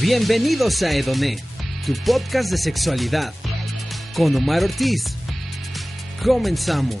Bienvenidos a Edoné, tu podcast de sexualidad, con Omar Ortiz. Comenzamos.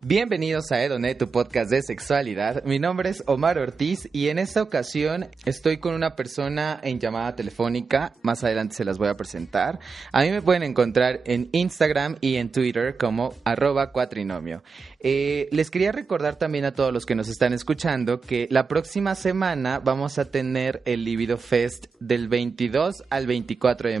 Bienvenidos a Edonet, tu podcast de sexualidad. Mi nombre es Omar Ortiz y en esta ocasión estoy con una persona en llamada telefónica. Más adelante se las voy a presentar. A mí me pueden encontrar en Instagram y en Twitter como arroba cuatrinomio. Eh, les quería recordar también a todos los que nos están escuchando que la próxima semana vamos a tener el Libido Fest del 22 al 24 de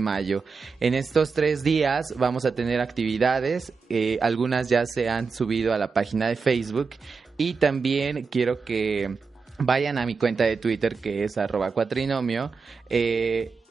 mayo. En estos tres días vamos a tener actividades, eh, algunas ya se han subido a la página de Facebook y también quiero que vayan a mi cuenta de Twitter que es arroba cuatrinomio. Eh,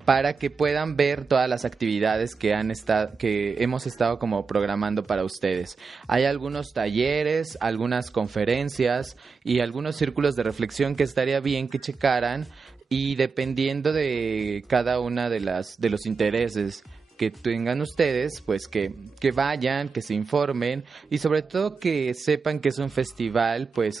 para que puedan ver todas las actividades que han estado que hemos estado como programando para ustedes. Hay algunos talleres, algunas conferencias y algunos círculos de reflexión que estaría bien que checaran y dependiendo de cada una de las de los intereses que tengan ustedes, pues que, que vayan, que se informen y sobre todo que sepan que es un festival, pues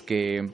que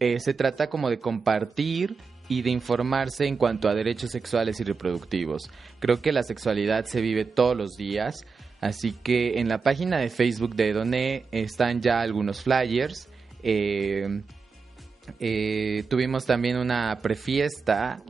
eh, se trata como de compartir y de informarse en cuanto a derechos sexuales y reproductivos. Creo que la sexualidad se vive todos los días, así que en la página de Facebook de Doné están ya algunos flyers. Eh, eh, tuvimos también una prefiesta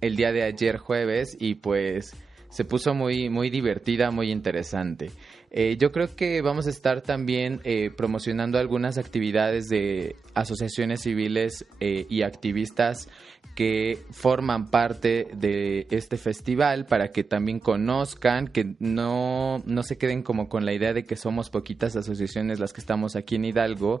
el día de ayer jueves y pues se puso muy, muy divertida, muy interesante. Eh, yo creo que vamos a estar también eh, promocionando algunas actividades de asociaciones civiles eh, y activistas que forman parte de este festival para que también conozcan, que no, no se queden como con la idea de que somos poquitas asociaciones las que estamos aquí en Hidalgo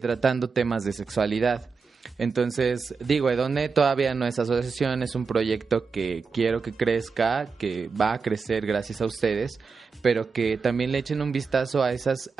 tratando temas de sexualidad. Entonces, digo, Edone todavía no es asociación, es un proyecto que quiero que crezca, que va a crecer gracias a ustedes, pero que también le echen un vistazo a esas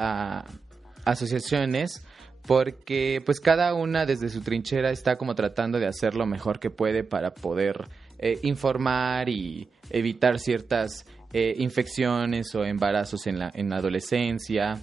asociaciones porque pues cada una desde su trinchera está como tratando de hacer lo mejor que puede para poder eh, informar y evitar ciertas eh, infecciones o embarazos en la, en la adolescencia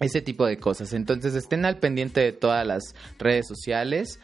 ese tipo de cosas. Entonces estén al pendiente de todas las redes sociales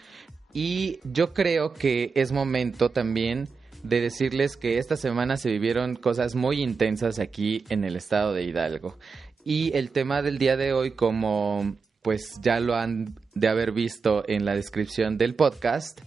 y yo creo que es momento también de decirles que esta semana se vivieron cosas muy intensas aquí en el estado de Hidalgo. Y el tema del día de hoy, como pues ya lo han de haber visto en la descripción del podcast,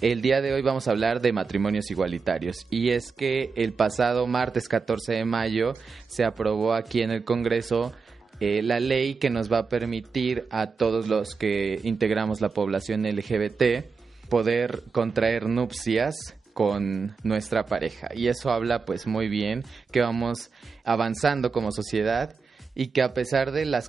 el día de hoy vamos a hablar de matrimonios igualitarios. Y es que el pasado martes 14 de mayo se aprobó aquí en el Congreso eh, la ley que nos va a permitir a todos los que integramos la población LGBT poder contraer nupcias con nuestra pareja. Y eso habla pues muy bien que vamos avanzando como sociedad y que a pesar de las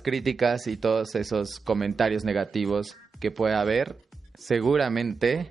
críticas y todos esos comentarios negativos que pueda haber, seguramente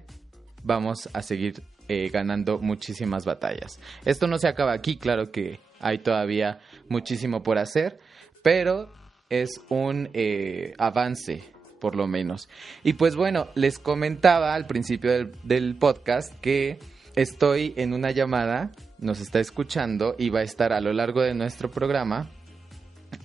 vamos a seguir eh, ganando muchísimas batallas. Esto no se acaba aquí, claro que hay todavía muchísimo por hacer, pero es un eh, avance, por lo menos. Y pues bueno, les comentaba al principio del, del podcast que estoy en una llamada, nos está escuchando y va a estar a lo largo de nuestro programa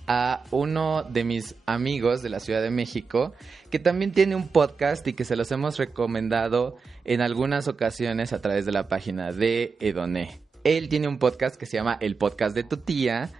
a uno de mis amigos de la Ciudad de México que también tiene un podcast y que se los hemos recomendado en algunas ocasiones a través de la página de Edoné. Él tiene un podcast que se llama El Podcast de tu tía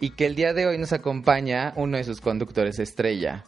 y que el día de hoy nos acompaña uno de sus conductores estrella,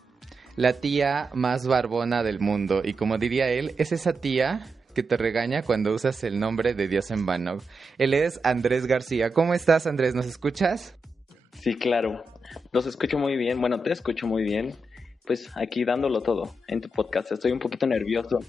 la tía más barbona del mundo. Y como diría él, es esa tía que te regaña cuando usas el nombre de Dios en vano. Él es Andrés García. ¿Cómo estás, Andrés? ¿Nos escuchas? Sí, claro. Los escucho muy bien. Bueno, te escucho muy bien. Pues aquí dándolo todo en tu podcast. Estoy un poquito nervioso.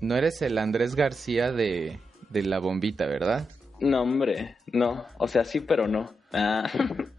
No eres el Andrés García de, de la bombita, ¿verdad? No, hombre, no. O sea, sí, pero no. Ah.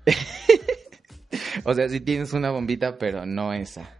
o sea, sí tienes una bombita, pero no esa.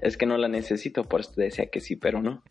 Es que no la necesito, por eso te decía que sí, pero no.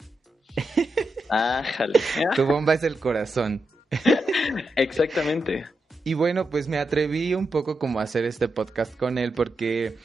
ah, jale. Tu bomba es el corazón. Exactamente. Y bueno, pues me atreví un poco como a hacer este podcast con él porque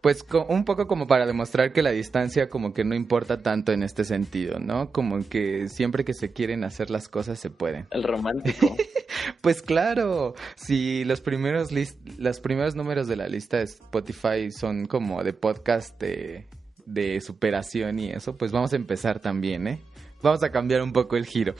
pues un poco como para demostrar que la distancia como que no importa tanto en este sentido, ¿no? Como que siempre que se quieren hacer las cosas se pueden. El romántico. pues claro, si los primeros los primeros números de la lista de Spotify son como de podcast de, de superación y eso, pues vamos a empezar también, ¿eh? Vamos a cambiar un poco el giro.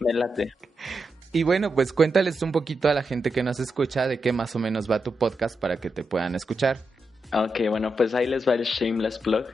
Me late. Y bueno, pues cuéntales un poquito a la gente que nos escucha de qué más o menos va tu podcast para que te puedan escuchar. Ok, bueno, pues ahí les va el shameless plug.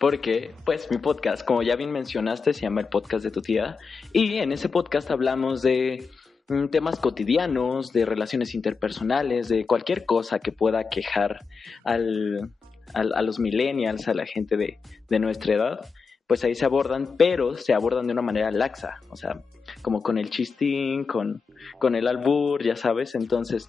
Porque, pues, mi podcast, como ya bien mencionaste, se llama el podcast de tu tía. Y en ese podcast hablamos de mm, temas cotidianos, de relaciones interpersonales, de cualquier cosa que pueda quejar al, a los millennials, a la gente de, de nuestra edad pues ahí se abordan, pero se abordan de una manera laxa, o sea, como con el chistín, con, con el albur, ya sabes, entonces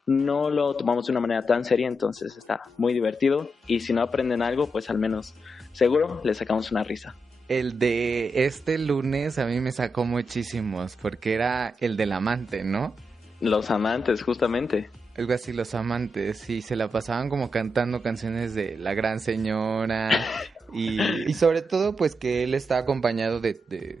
no lo tomamos de una manera tan seria, entonces está muy divertido y si no aprenden algo, pues al menos seguro les sacamos una risa. El de este lunes a mí me sacó muchísimos porque era el del amante, ¿no? Los amantes, justamente. Algo así, los amantes, y se la pasaban como cantando canciones de La Gran Señora, y, sobre todo, pues que él está acompañado de, de,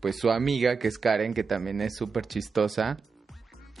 pues su amiga, que es Karen, que también es súper chistosa.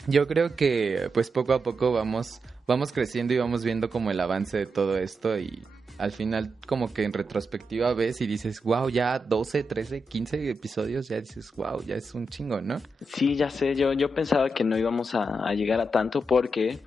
Yo creo que pues poco a poco vamos, vamos creciendo y vamos viendo como el avance de todo esto y al final como que en retrospectiva ves y dices, wow, ya 12, 13, 15 episodios, ya dices, wow, ya es un chingo, ¿no? Sí, ya sé, yo, yo pensaba que no íbamos a, llegar a tanto porque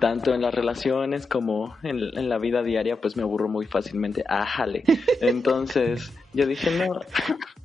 tanto en las relaciones como en, la vida diaria pues me aburro muy fácilmente, ájale. Entonces yo dije, no.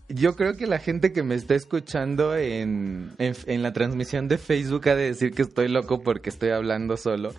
Yo creo que la gente que me está escuchando en, en, la transmisión de Facebook ha de decir que estoy loco porque estoy hablando solo.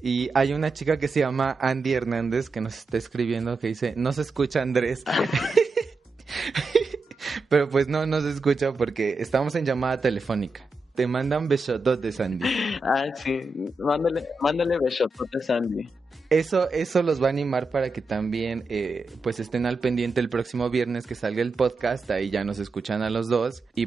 Y hay una chica que se llama Andy Hernández que nos está escribiendo que dice, no se escucha Andrés. Pero pues no, no se escucha porque estamos en llamada telefónica. Te mandan de Sandy. Ah, sí. Mándale, mándale de Sandy. Eso, eso los va a animar para que también eh, pues estén al pendiente el próximo viernes que salga el podcast, ahí ya nos escuchan a los dos. Y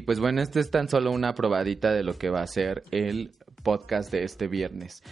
pues bueno, esto es tan solo una probadita de lo que va a ser el podcast de este viernes.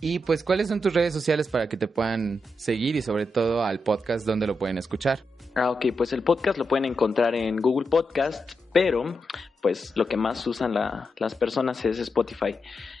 Y pues, ¿cuáles son tus redes sociales para que te puedan seguir y sobre todo al podcast donde lo pueden escuchar? Ah, ok, pues el podcast lo pueden encontrar en Google Podcast, pero pues lo que más usan las personas es Spotify.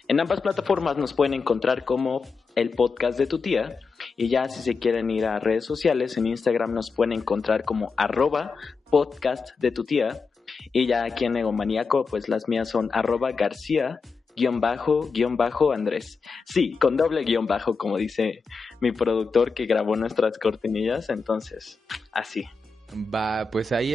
En ambas plataformas nos pueden encontrar como el podcast de tu tía y ya si se quieren ir a redes sociales, en Instagram nos pueden encontrar como arroba podcast de tu tía y ya aquí en Egomaníaco pues las mías son arroba García guion bajo, guion bajo Andrés. Sí, con doble guion bajo, como dice mi productor que grabó nuestras cortinillas, entonces, así. Va, pues ahí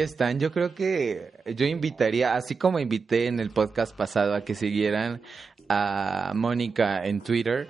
están. Yo creo que yo invitaría, así como invité en el podcast pasado a que siguieran a Mónica en Twitter,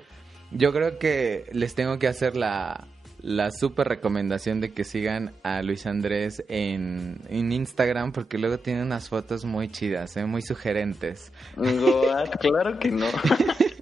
yo creo que les tengo que hacer la, la super recomendación de que sigan a Luis Andrés en, Instagram porque luego tiene unas fotos muy chidas, ¿eh? muy sugerentes. claro que no.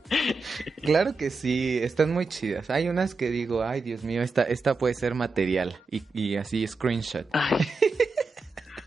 claro que sí, están muy chidas. Hay unas que digo, ay Dios mío, esta, esta puede ser material y, y así screenshot.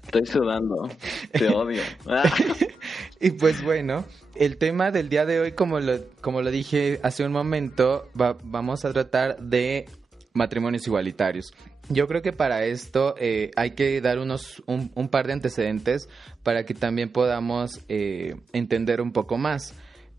estoy sudando, te odio. y pues bueno, el tema del día de hoy, como lo, como lo dije hace un momento, vamos a tratar de matrimonios igualitarios. Yo creo que para esto eh, hay que dar unos un, par de antecedentes para que también podamos eh, entender un poco más.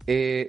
Eh,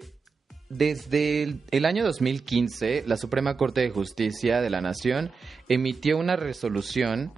desde el, el, año 2015, la Suprema Corte de Justicia de la Nación emitió una resolución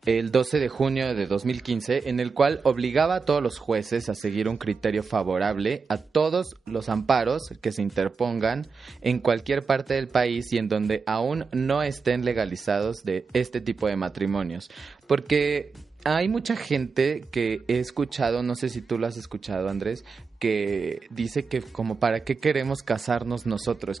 el 12 de junio de 2015, en el cual obligaba a todos los jueces a seguir un criterio favorable a todos los amparos que se interpongan en cualquier parte del país y en donde aún no estén legalizados de este tipo de matrimonios. Porque hay mucha gente que he escuchado, no sé si tú lo has escuchado Andrés, que dice que como para qué queremos casarnos nosotros,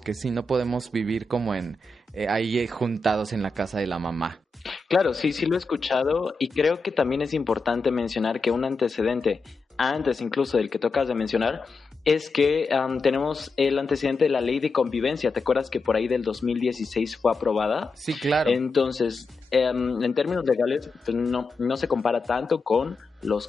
que si no podemos vivir como en eh, ahí juntados en la casa de la mamá. Claro, sí, sí lo he escuchado y creo que también es importante mencionar que un antecedente, antes incluso del que tocas de mencionar, es que tenemos el antecedente de la ley de convivencia. ¿Te acuerdas que por ahí del 2016 fue aprobada? Sí, claro. Entonces, em, en términos legales, pues, no, no se compara tanto con los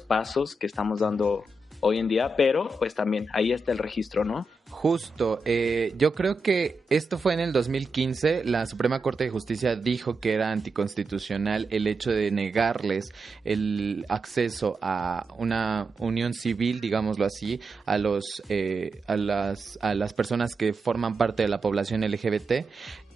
pasos que estamos dando hoy en día, pero pues también ahí está el registro, ¿no? Justo, eh, yo creo que esto fue en el 2015, la Suprema Corte de Justicia dijo que era anticonstitucional el hecho de negarles el acceso a una unión civil, digámoslo así, a los eh, a las a las personas que forman parte de la población LGBT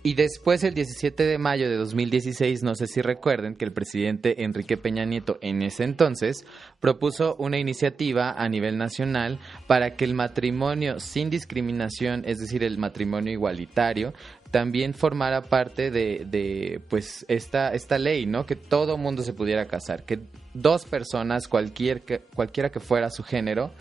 y después, el 17 de mayo de 2016, no sé si recuerden que el presidente Enrique Peña Nieto, en ese entonces, propuso una iniciativa a nivel nacional para que el matrimonio sin discriminación, es decir, el matrimonio igualitario, también formara parte de, de pues esta, esta ley, ¿no? Que todo mundo se pudiera casar, que dos personas, cualquier, cualquiera que fuera su género,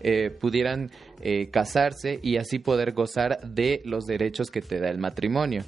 eh, pudieran eh, casarse y así poder gozar de los derechos que te da el matrimonio.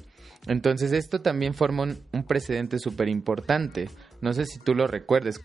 Entonces esto también forma un, precedente súper importante. No sé si tú lo recuerdes.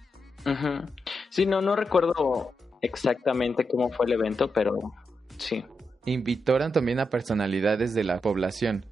Sí, no, no recuerdo exactamente cómo fue el evento, pero sí. Invitaron también a personalidades de la población.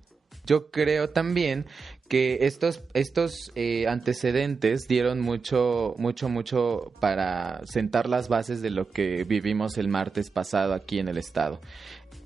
Yo creo también que estos, estos eh, antecedentes dieron mucho, mucho, mucho para sentar las bases de lo que vivimos el martes pasado aquí en el estado.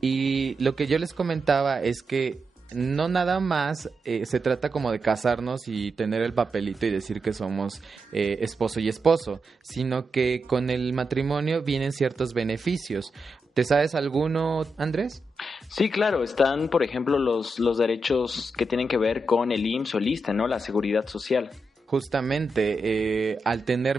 Y lo que yo les comentaba es que no nada más eh, se trata como de casarnos y tener el papelito y decir que somos eh, esposo y esposo, sino que con el matrimonio vienen ciertos beneficios. ¿Te sabes alguno, Andrés? Sí, claro, están, por ejemplo, los, los derechos que tienen que ver con el IMSS o el ISTE, ¿no? La seguridad social. Justamente, eh, al tener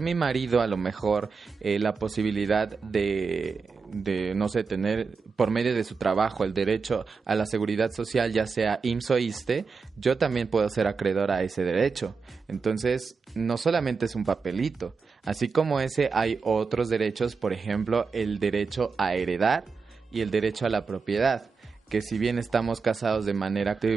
mi marido a lo mejor la posibilidad de de, no sé, tener por medio de su trabajo el derecho a la seguridad social, ya sea IMSS o ISTE, yo también puedo ser acreedor a ese derecho. Entonces, no solamente es un papelito. Así como ese, hay otros derechos, por ejemplo, el derecho a heredar y el derecho a la propiedad que si bien estamos casados de manera de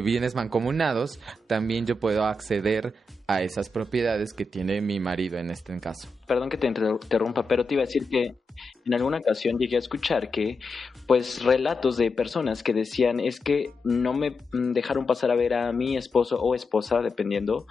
bienes mancomunados, también yo puedo acceder a esas propiedades que tiene mi marido en este caso. Perdón que te interrumpa, pero te iba a decir que en alguna ocasión llegué a escuchar que, pues, relatos de personas que decían es que no me dejaron pasar a ver a mi esposo o esposa, dependiendo,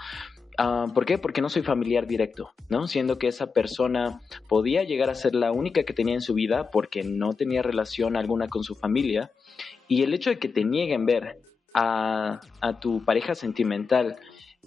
Ah, ¿Por qué? Porque no soy familiar directo, ¿no? Siendo que esa persona podía llegar a ser la única que tenía en su vida porque no tenía relación alguna con su familia. Y el hecho de que te nieguen ver a tu pareja sentimental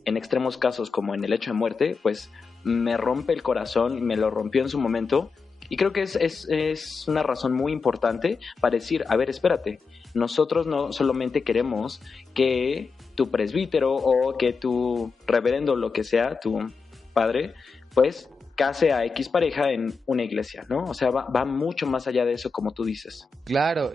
en extremos casos como en el hecho de muerte, pues me rompe el corazón, me lo rompió en su momento. Y creo que es, es, es una razón muy importante para decir, a ver, espérate, nosotros no solamente queremos que tu presbítero o que tu reverendo, lo que sea, tu padre, pues case a X pareja en una iglesia, ¿no? O sea, va, mucho más allá de eso, como tú dices. Claro,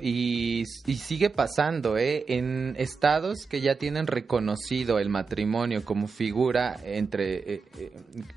y, sigue pasando, ¿eh? En estados que ya tienen reconocido el matrimonio como figura entre, eh, eh,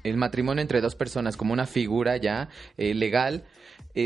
el matrimonio entre dos personas como una figura ya eh, legal,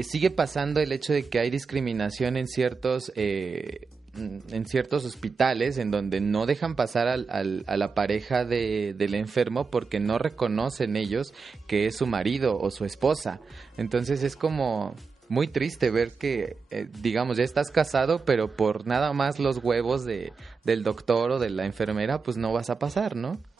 sigue pasando el hecho de que hay discriminación en ciertos eh, en ciertos hospitales en donde no dejan pasar al, a la pareja de, del enfermo porque no reconocen ellos que es su marido o su esposa. Entonces es como muy triste ver que, eh, digamos, ya estás casado, pero por nada más los huevos de, del doctor o de la enfermera, pues no vas a pasar, ¿no?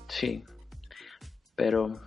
Sí. Pero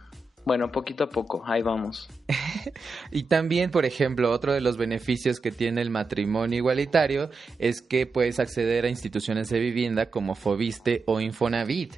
bueno, poquito a poco, ahí vamos. y también, por ejemplo, otro de los beneficios que tiene el matrimonio igualitario es que puedes acceder a instituciones de vivienda como Fobiste o Infonavit,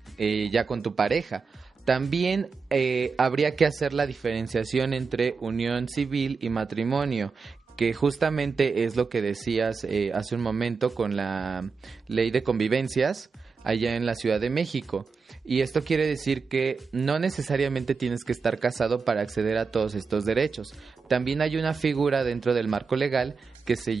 eh, ya con tu pareja. También eh, habría que hacer la diferenciación entre unión civil y matrimonio, que justamente es lo que decías eh, hace un momento con la ley de convivencias allá en la Ciudad de México. Y esto quiere decir que no necesariamente tienes que estar casado para acceder a todos estos derechos. También hay una figura dentro del marco legal que se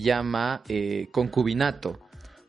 llama eh, concubinato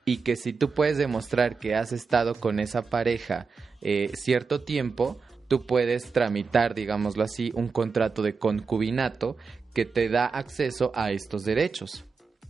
y que si tú puedes demostrar que has estado con esa pareja eh, cierto tiempo, tú puedes tramitar, digámoslo así, un contrato de concubinato que te da acceso a estos derechos.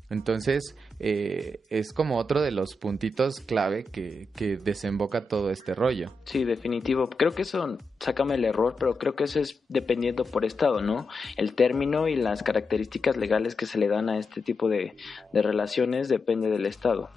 Entonces, eh, es como otro de los puntitos clave que, que, desemboca todo este rollo. Sí, definitivo. Creo que eso, sácame el error, pero creo que eso es dependiendo por estado, ¿no? El término y las características legales que se le dan a este tipo de, de relaciones depende del estado.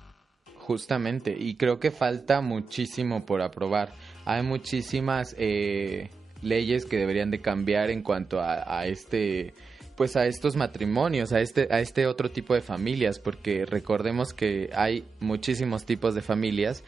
Justamente, y creo que falta muchísimo por aprobar. Hay muchísimas eh, leyes que deberían de cambiar en cuanto a, a este pues a estos matrimonios, a este, a este otro tipo de familias, porque recordemos que hay muchísimos tipos de familias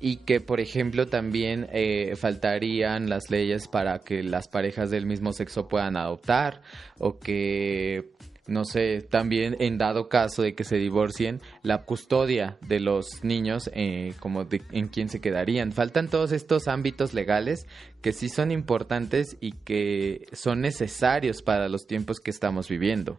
y que, por ejemplo, también eh, faltarían las leyes para que las parejas del mismo sexo puedan adoptar o que no sé, también en dado caso de que se divorcien, la custodia de los niños, eh, como de, en quién se quedarían. Faltan todos estos ámbitos legales que sí son importantes y que son necesarios para los tiempos que estamos viviendo.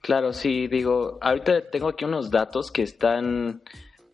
Claro, sí, digo, ahorita tengo aquí unos datos que están,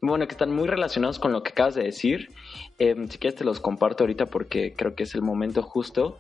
bueno, que están muy relacionados con lo que acabas de decir. Eh, si quieres te los comparto ahorita porque creo que es el momento justo.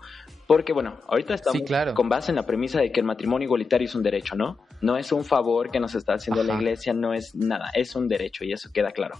Porque, bueno, ahorita estamos con base en la premisa de que el matrimonio igualitario es un derecho, ¿no? No es un favor que nos está haciendo la iglesia, no es nada, es un derecho y eso queda claro.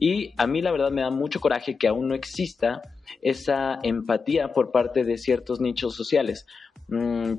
Y a mí la verdad me da mucho coraje que aún no exista esa empatía por parte de ciertos nichos sociales. Mm,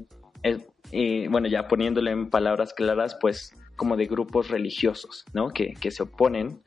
y bueno, ya poniéndole en palabras claras, pues como de grupos religiosos, ¿no? Que, que se oponen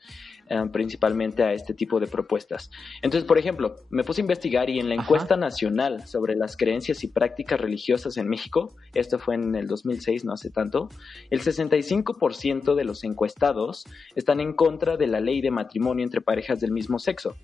eh, principalmente a este tipo de propuestas. Entonces, por ejemplo, me puse a investigar y en la encuesta nacional sobre las creencias y prácticas religiosas en México, esto fue en el 2006, no hace tanto, el 65% de los encuestados están en contra de la ley de matrimonio entre parejas del mismo sexo.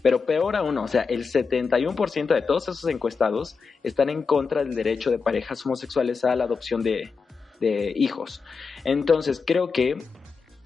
Pero peor aún, o sea, el 71% de todos esos encuestados están en contra del derecho de parejas homosexuales a la adopción de, de hijos. Entonces, creo que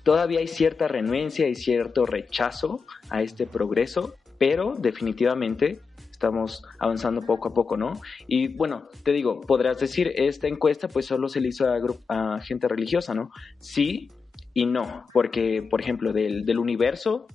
Todavía hay cierta renuencia y cierto rechazo a este progreso, pero definitivamente estamos avanzando poco a poco, ¿no? Y bueno, te digo, podrás decir, esta encuesta pues solo se le hizo a, gente religiosa, ¿no? Sí y no, porque, por ejemplo, del, del universo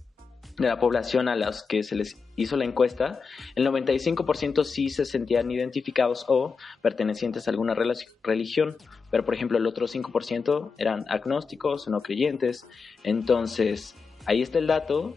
de la población a las que se les hizo la encuesta, el 95% sí se sentían identificados o pertenecientes a alguna religión, pero por ejemplo el otro 5% eran agnósticos no creyentes. Entonces, ahí está el dato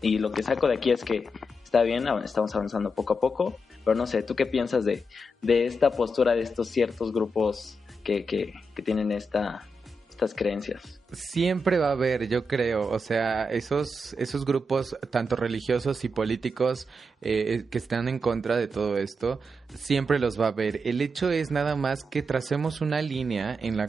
y lo que saco de aquí es que está bien, estamos avanzando poco a poco, pero no sé, ¿tú qué piensas de, de esta postura de estos ciertos grupos que, que tienen esta, estas creencias? Siempre va a haber, yo creo, o sea, esos, esos grupos, tanto religiosos y políticos, eh, que están en contra de todo esto, siempre los va a haber. El hecho es nada más que tracemos una línea en la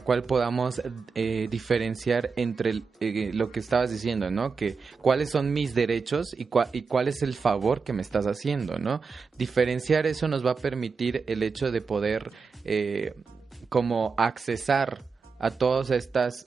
cual podamos eh, diferenciar entre eh, lo que estabas diciendo, ¿no? Que cuáles son mis derechos y, y cuál es el favor que me estás haciendo, ¿no? Diferenciar eso nos va a permitir el hecho de poder como accesar a todas estas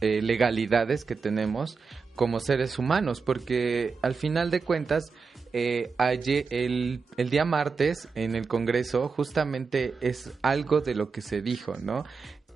eh, legalidades que tenemos como seres humanos, porque al final de cuentas, eh, el, el, día martes en el Congreso justamente es algo de lo que se dijo, ¿no?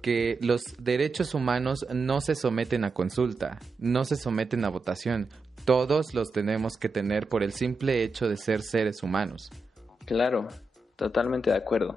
Que los derechos humanos no se someten a consulta, no se someten a votación. Todos los tenemos que tener por el simple hecho de ser seres humanos. Claro, totalmente de acuerdo.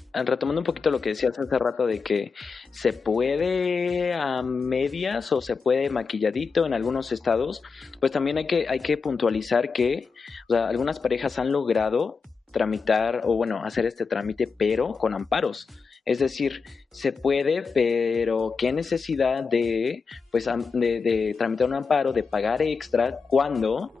Ah, retomando un poquito lo que decías hace rato de que se puede a medias o se puede maquilladito en algunos estados, pues también hay que, hay que puntualizar que algunas parejas han logrado tramitar o bueno, hacer este trámite, pero con amparos. Es decir, se puede, pero qué necesidad de, pues, de, de tramitar un amparo, de pagar extra cuando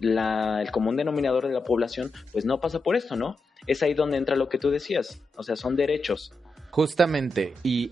la, el común denominador de la población, pues no pasa por esto, ¿no? Es ahí donde entra lo que tú decías, o sea, son derechos. Justamente, y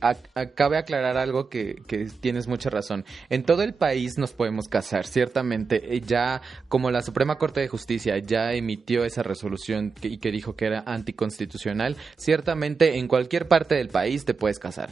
cabe aclarar algo que, que, tienes mucha razón. En todo el país nos podemos casar, ciertamente. Eh, ya, como la Suprema Corte de Justicia ya emitió esa resolución y que dijo que era anticonstitucional, ciertamente en cualquier parte del país te puedes casar.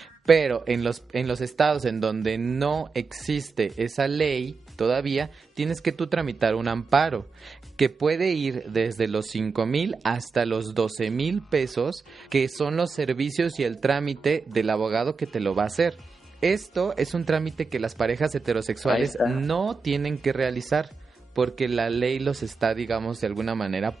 Pero en los, en los estados en donde no existe esa ley, todavía, tienes que tú tramitar un amparo que puede ir desde los 5 mil hasta los 12 mil pesos, que son los servicios y el trámite del abogado que te lo va a hacer. Esto es un trámite que las parejas heterosexuales no tienen que realizar porque la ley los está, digamos, de alguna manera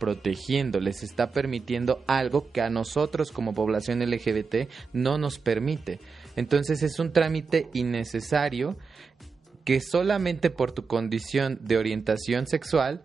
protegiendo, les está permitiendo algo que a nosotros como población LGBT no nos permite. Entonces es un trámite innecesario que solamente por tu condición de orientación sexual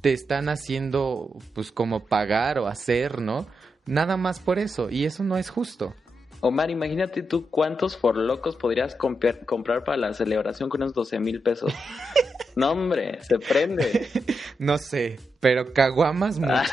te están haciendo pues como pagar o hacer, ¿no? Nada más por eso, y eso no es justo. Omar, imagínate tú cuántos forlocos podrías comprar para la celebración con unos 12 mil pesos. no, hombre, se prende. No sé, pero caguamas muchas.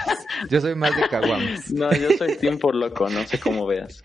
Yo soy más de caguamas. no, yo soy team loco, no sé cómo veas.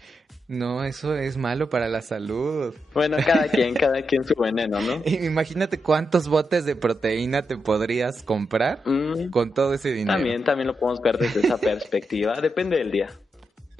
No, eso es malo para la salud. Bueno, cada quien, cada quien su veneno, ¿no? Imagínate cuántos botes de proteína te podrías comprar mm, con todo ese dinero. También, también lo podemos ver desde esa perspectiva, depende del día.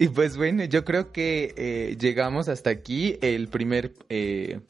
Y pues bueno, yo creo que eh, llegamos hasta aquí el primer eh,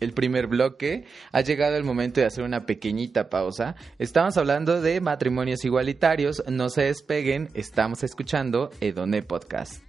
el primer bloque, ha llegado el momento de hacer una pequeñita pausa. Estamos hablando de matrimonios igualitarios, no se despeguen, estamos escuchando Edone Podcast.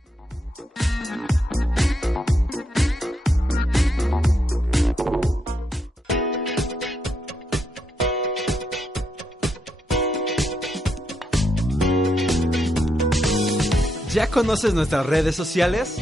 ¿Ya conoces nuestras redes sociales?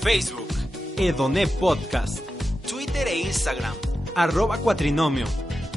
Facebook, Edone Podcast, Twitter e Instagram, arroba cuatrinomio.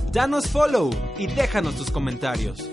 Danos follow y déjanos tus comentarios.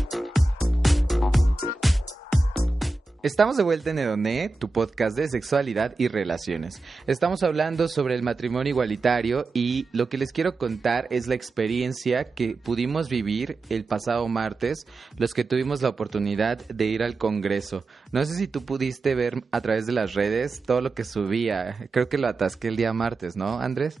Estamos de vuelta en Edoné, tu podcast de sexualidad y relaciones. Estamos hablando sobre el matrimonio igualitario y lo que les quiero contar es la experiencia que pudimos vivir el pasado martes, los que tuvimos la oportunidad de ir al Congreso. No sé si tú pudiste ver a través de las redes todo lo que subía. Creo que lo atasqué el día martes, ¿no, Andrés?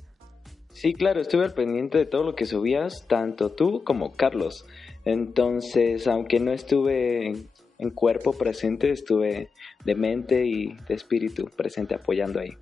Sí, claro, estuve al pendiente de todo lo que subías, tanto tú como Carlos. Entonces, aunque no estuve en cuerpo presente, estuve de mente y de espíritu presente apoyando ahí.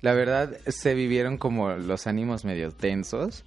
La verdad, se vivieron como los ánimos medio tensos.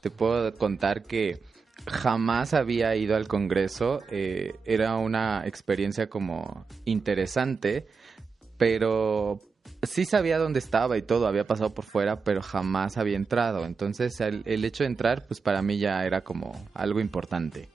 Te puedo contar que jamás había ido al Congreso. Eh, era una experiencia como interesante, pero sí sabía dónde estaba y todo, había pasado por fuera, pero jamás había entrado. Entonces el, el hecho de entrar, pues para mí ya era como algo importante.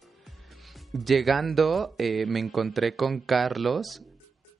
Llegando eh, me encontré con Carlos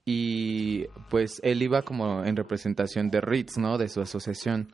y pues él iba como en representación de Ritz, ¿no? De su asociación.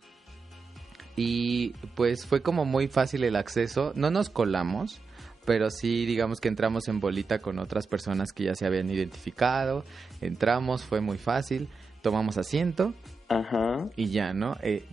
Y pues fue como muy fácil el acceso. No nos colamos, pero sí digamos que entramos en bolita con otras personas que ya se habían identificado. Entramos, fue muy fácil. Tomamos asiento. Ajá. Y ya, ¿no? Eh,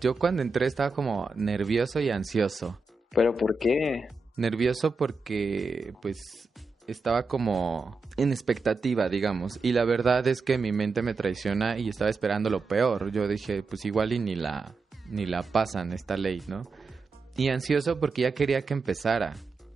yo cuando entré estaba como nervioso y ansioso. ¿Pero por qué? Nervioso porque pues estaba como en expectativa, digamos. Y la verdad es que mi mente me traiciona y estaba esperando lo peor. Yo dije, pues igual y ni la, ni la pasan esta ley, ¿no? Y ansioso porque ya quería que empezara.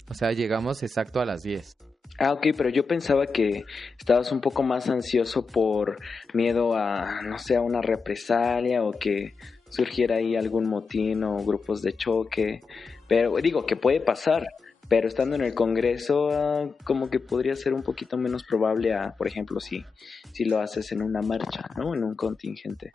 O sea, llegamos exacto a las 10. Ah, ok, pero yo pensaba que estabas un poco más ansioso por miedo a, no sé, a una represalia o que surgiera ahí algún motín o grupos de choque. Pero digo que puede pasar, pero estando en el Congreso ah, como que podría ser un poquito menos probable a, por ejemplo, si, si lo haces en una marcha, ¿no? En un contingente.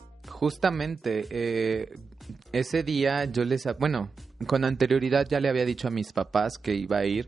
Justamente, eh, ese día yo les, bueno, con anterioridad ya le había dicho a mis papás que iba a ir,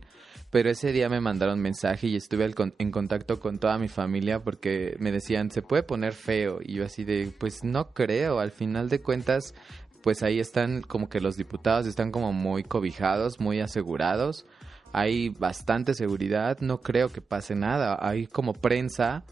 pero ese día me mandaron mensaje y estuve en contacto con toda mi familia porque me decían, se puede poner feo. Y yo así de, pues no creo, al final de cuentas pues ahí están como que los diputados están como muy cobijados, muy asegurados. Hay bastante seguridad, no creo que pase nada. Hay como prensa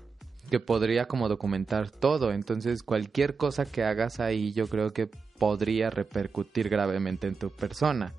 que podría como documentar todo. Entonces cualquier cosa que hagas ahí yo creo que podría repercutir gravemente en tu persona.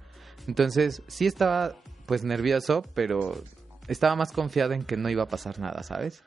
Entonces sí estaba pues nervioso, pero estaba más confiado en que no iba a pasar nada, ¿sabes?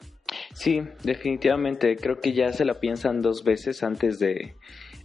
Sí, definitivamente. Creo que ya se la piensan dos veces antes de,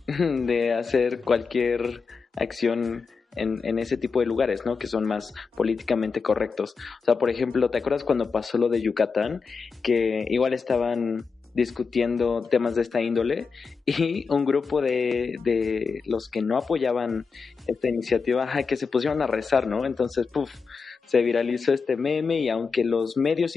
de hacer cualquier acción en, en, ese tipo de lugares, ¿no? Que son más políticamente correctos. O sea, por ejemplo, ¿te acuerdas cuando pasó lo de Yucatán? Que igual estaban discutiendo temas de esta índole y un grupo de, de los que no apoyaban esta iniciativa, que se pusieron a rezar, ¿no? Entonces, puff, se viralizó este meme y aunque los medios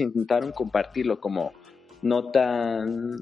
intentaron compartirlo como no tan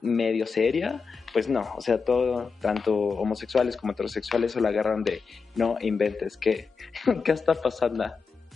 medio seria, pues no, o sea, todo, tanto homosexuales como heterosexuales se la agarran de no inventes, ¿qué, ¿qué está pasando?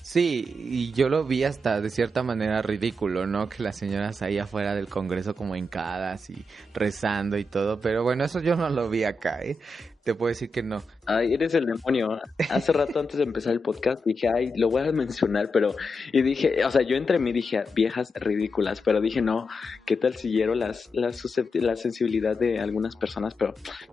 Sí, y yo lo vi hasta de cierta manera ridículo, ¿no? Que las señoras ahí afuera del Congreso como hincadas y rezando y todo, pero bueno, eso yo no lo vi acá, ¿eh? Te puedo decir que no. Ay, eres el demonio. Hace rato antes de empezar el podcast dije, ay, lo voy a mencionar, pero... Y dije, o sea, yo entre mí dije, viejas ridículas, pero dije, no, ¿qué tal si hiero las, las la sensibilidad de algunas personas? Pero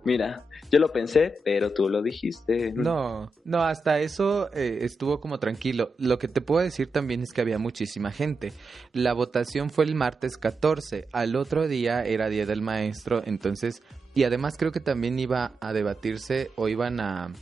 mira, yo lo pensé, pero tú lo dijiste. No, no, hasta eso eh, estuvo como tranquilo. Lo que te puedo decir también es que había muchísima gente. La votación fue el martes 14, al otro día era Día del Maestro, entonces y además creo que también iba a debatirse o iban a,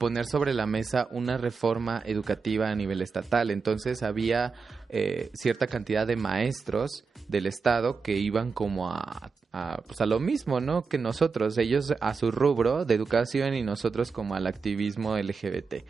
poner sobre la mesa una reforma educativa a nivel estatal. Entonces había eh, cierta cantidad de maestros del Estado que iban como a, a, pues a lo mismo, ¿no? Que nosotros, ellos a su rubro de educación y nosotros como al activismo LGBT.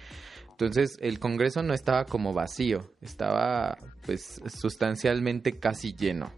Entonces el Congreso no estaba como vacío, estaba pues sustancialmente casi lleno,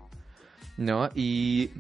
¿no? Y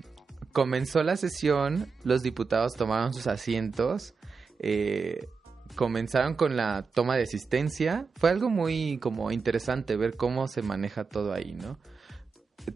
comenzó la sesión, los diputados tomaron sus asientos, eh, comenzaron con la toma de asistencia. Fue algo muy como interesante ver cómo se maneja todo ahí, ¿no?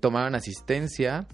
Tomaron asistencia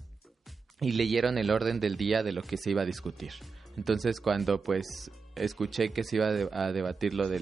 y leyeron el orden del día de lo que se iba a discutir. Entonces cuando pues escuché que se iba a, debatir lo de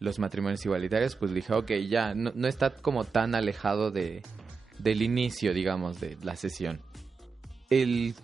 los matrimonios igualitarios, pues dije, ok, ya, no, no está como tan alejado de, del inicio, digamos, de la sesión el,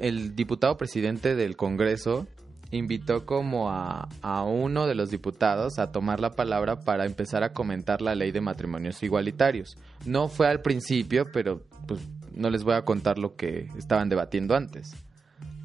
el diputado presidente del Congreso invitó como a, uno de los diputados a tomar la palabra para empezar a comentar la ley de matrimonios igualitarios. No fue al principio, pero pues no les voy a contar lo que estaban debatiendo antes.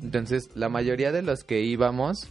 Entonces, la mayoría de los que íbamos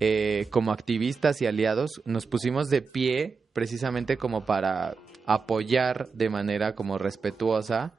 eh, como activistas y aliados nos pusimos de pie precisamente como para apoyar de manera como respetuosa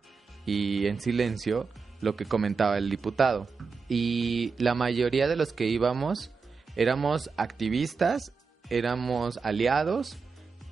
y en silencio lo que comentaba el diputado. Y la mayoría de los que íbamos éramos activistas, éramos aliados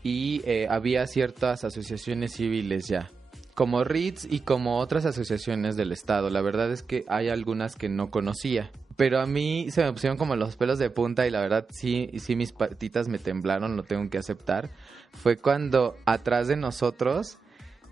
y eh, había ciertas asociaciones civiles ya, como RITS y como otras asociaciones del Estado. La verdad es que hay algunas que no conocía. Pero a mí se me pusieron como los pelos de punta y la verdad sí, sí mis patitas me temblaron, lo tengo que aceptar. Fue cuando atrás de nosotros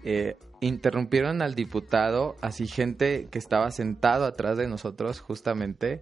eh, interrumpieron al diputado, así gente que estaba sentado atrás de nosotros justamente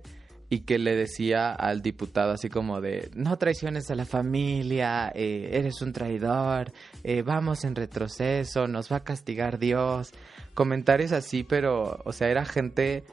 y que le decía al diputado así como de no traiciones a la familia, eh, eres un traidor, eh, vamos en retroceso, nos va a castigar Dios, comentarios así, pero o sea era gente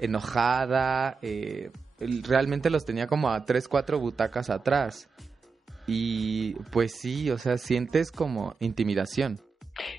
enojada, eh, realmente los tenía como a tres, cuatro butacas atrás y pues sí, o sea sientes como intimidación.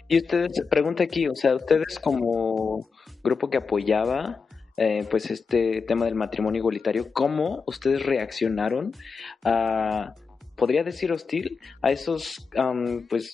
Y ustedes, pregunta aquí, o sea, ustedes como grupo que apoyaba eh, pues este tema del matrimonio igualitario, ¿cómo ustedes reaccionaron a, podría decir hostil, a esos pues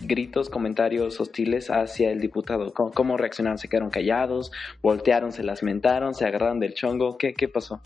gritos, comentarios hostiles hacia el diputado? ¿Cómo, reaccionaron? ¿Se quedaron callados? ¿Voltearon? ¿Se lamentaron? ¿Se agarraron del chongo? ¿Qué, qué pasó?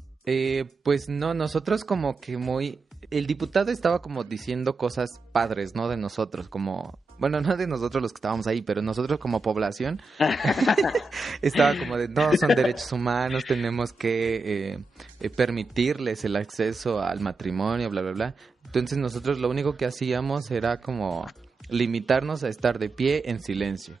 Eh, pues no, nosotros como que muy... El diputado estaba como diciendo cosas padres, ¿no? De nosotros, como bueno, no de nosotros los que estábamos ahí, pero nosotros como población, estaba como de, no, son derechos humanos, tenemos que eh, eh, permitirles el acceso al matrimonio, bla, bla, bla. Entonces nosotros lo único que hacíamos era como limitarnos a estar de pie en silencio,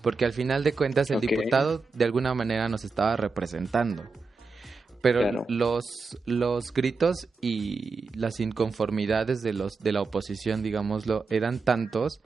porque al final de cuentas el diputado de alguna manera nos estaba representando. Pero los, los gritos y las inconformidades de los de la oposición, digámoslo, eran tantos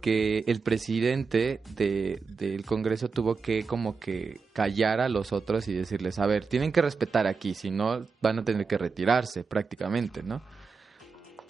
que el presidente de, del Congreso tuvo que como que callar a los otros y decirles, a ver, tienen que respetar aquí, si no van a tener que retirarse prácticamente, ¿no?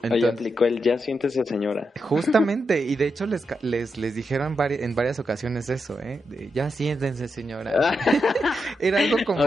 Entonces, aplicó el ya siéntese señora. Justamente, y de hecho les, les, les dijeron en varias ocasiones eso, ¿eh? ya siéntense señora. Era algo como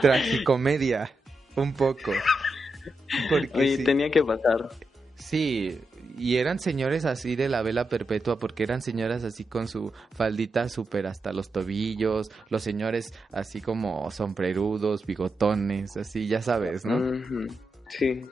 tragicomedia, un poco. Porque tenía que pasar. Sí, y eran señores así de la vela perpetua, porque eran señoras así con su faldita súper hasta los tobillos, los señores así como sombrerudos, bigotones, así, ya sabes, ¿no? Sí.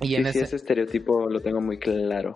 Y en ese... ese estereotipo lo tengo muy claro.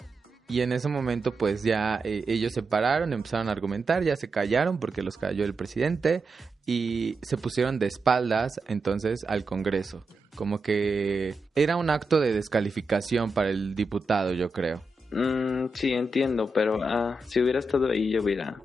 Y en ese momento pues ya eh, ellos se pararon, empezaron a argumentar, ya se callaron porque los cayó el presidente y se pusieron de espaldas entonces al Congreso como que era un acto de descalificación para el diputado, yo creo. Mm, sí, entiendo, pero ah, si hubiera estado ahí yo hubiera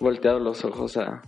volteado los ojos a,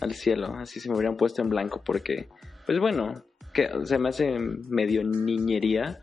al cielo, así se me hubieran puesto en blanco porque, pues bueno, que se me hace medio niñería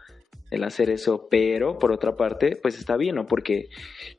el hacer eso, pero por otra parte, pues está bien, ¿no? Porque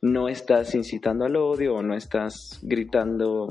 no estás incitando al odio o no estás gritando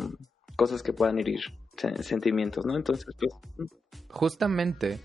cosas que puedan herir sentimientos, ¿no? Entonces, pues... Justamente,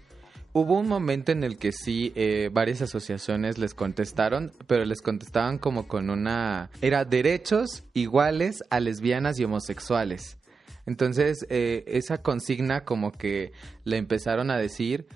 hubo un momento en el que sí, eh, varias asociaciones les contestaron, pero les contestaban como con una... Era derechos iguales a lesbianas y homosexuales. Entonces, eh, esa consigna como que le empezaron a decir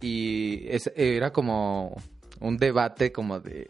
y era como un debate como de,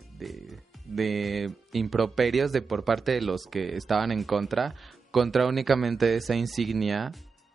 de, improperios de por parte de los que estaban en contra, contra únicamente esa insignia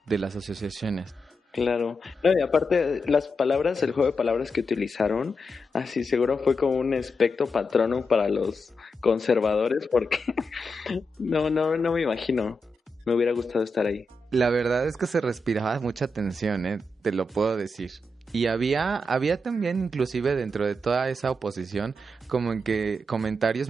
de las asociaciones. Claro. No, y aparte, las palabras, el juego de palabras que utilizaron, así seguro fue como un espectro patrono para los conservadores, porque no, no, no me imagino. Me hubiera gustado estar ahí. La verdad es que se respiraba mucha tensión, ¿eh? te lo puedo decir. Y había, había también, inclusive dentro de toda esa oposición, como en que comentarios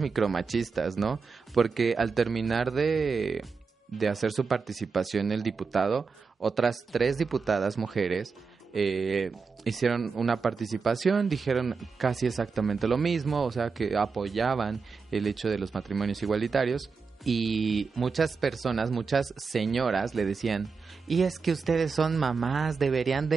micromachistas, ¿no? Porque al terminar de, de hacer su participación el diputado, otras tres diputadas mujeres eh, hicieron una participación, dijeron casi exactamente lo mismo, o sea que apoyaban el hecho de los matrimonios igualitarios y muchas personas, muchas señoras le decían, y es que ustedes son mamás, deberían de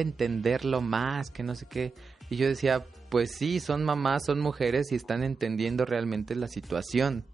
entenderlo más, que no sé qué. Y yo decía, pues sí, son mamás, son mujeres y están entendiendo realmente la situación,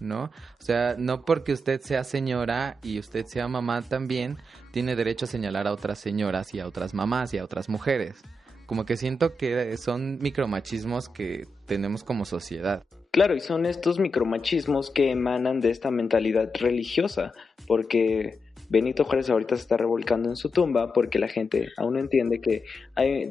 ¿no? O sea, no porque usted sea señora y usted sea mamá también, tiene derecho a señalar a otras señoras y a otras mamás y a otras mujeres. Como que siento que son micromachismos que tenemos como sociedad. Claro, y son estos micromachismos que emanan de esta mentalidad religiosa, porque Benito Juárez ahorita se está revolcando en su tumba porque la gente aún no entiende que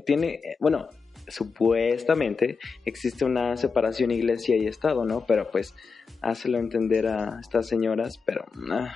tiene, bueno, supuestamente existe una separación iglesia y Estado, ¿no? Pero pues hácelo entender a estas señoras, pero... Ah.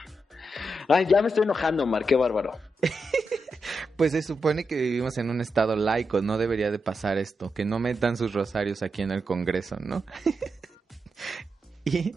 Ay, ya me estoy enojando, Mar, qué bárbaro. pues se supone que vivimos en un estado laico, no debería de pasar esto, que no metan sus rosarios aquí en el Congreso, ¿no? y,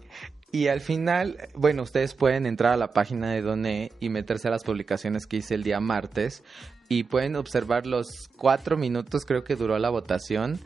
y al final, bueno, ustedes pueden entrar a la página de Doné y meterse a las publicaciones que hice el día martes y pueden observar los cuatro minutos, creo que duró la votación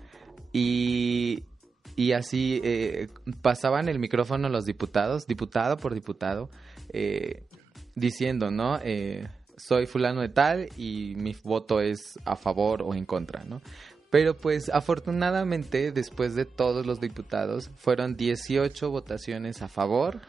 y, y así eh, pasaban el micrófono los diputados, diputado por diputado, eh, diciendo, ¿no? Eh, soy fulano de tal y mi voto es a favor o en contra, ¿no? Pero pues afortunadamente después de todos los diputados fueron 18 votaciones a favor,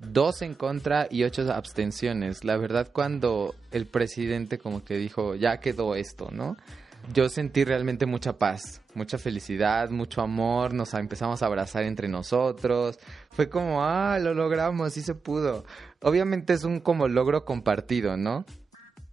2 en contra y 8 abstenciones. La verdad cuando el presidente como que dijo ya quedó esto, ¿no? Yo sentí realmente mucha paz, mucha felicidad, mucho amor, nos empezamos a abrazar entre nosotros. Fue como, ah, lo logramos, sí se pudo. Obviamente es un como logro compartido, ¿no?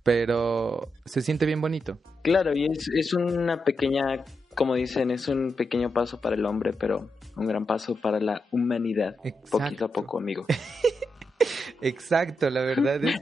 Pero se siente bien bonito. Claro, y es, es una pequeña, como dicen, es un pequeño paso para el hombre, pero un gran paso para la humanidad, poquito a poco, amigo. Exacto, la verdad es.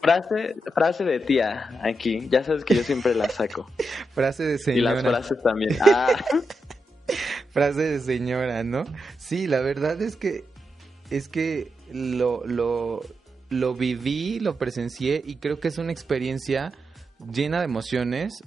frase, frase de tía aquí. Ya sabes que yo siempre la saco. frase de señora. Y las frases también. Ah. frase de señora, ¿no? Sí, la verdad es que es que lo, lo, lo viví, lo presencié y creo que es una experiencia llena de emociones.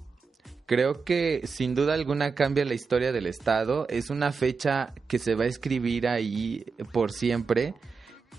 Creo que sin duda alguna cambia la historia del Estado. Es una fecha que se va a escribir ahí por siempre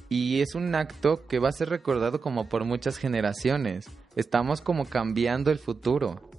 y es un acto que va a ser recordado como por muchas generaciones. Estamos como cambiando el futuro.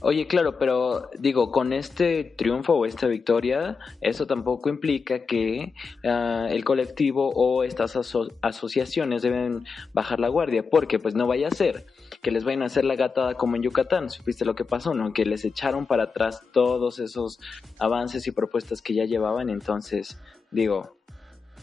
Oye, claro, pero digo, con este triunfo o esta victoria, eso tampoco implica que ah, el colectivo o estas asociaciones deben bajar la guardia, porque pues no vaya a ser que les vayan a hacer la gatada como en Yucatán. ¿Supiste lo que pasó, no? Que les echaron para atrás todos esos avances y propuestas que ya llevaban, entonces, digo,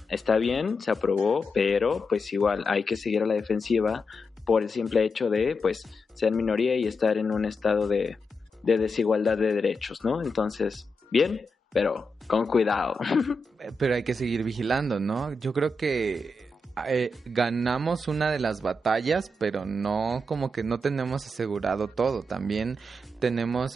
está bien, se aprobó, pero pues igual hay que seguir a la defensiva por el simple hecho de pues ser minoría y estar en un estado de, desigualdad de derechos, ¿no? Entonces, bien, pero con cuidado. Pero hay que seguir vigilando, ¿no? Yo creo que eh, ganamos una de las batallas, pero no como que no tenemos asegurado todo. También tenemos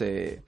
eh,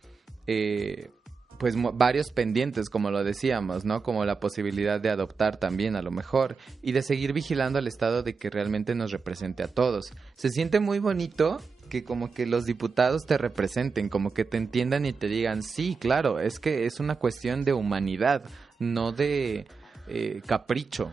eh, pues varios pendientes, como lo decíamos, ¿no? Como la posibilidad de adoptar también a lo mejor y de seguir vigilando al Estado de que realmente nos represente a todos. Se siente muy bonito que como que los diputados te representen, como que te entiendan y te digan, sí, claro, es que es una cuestión de humanidad, no de eh, capricho.